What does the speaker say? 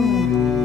Oh.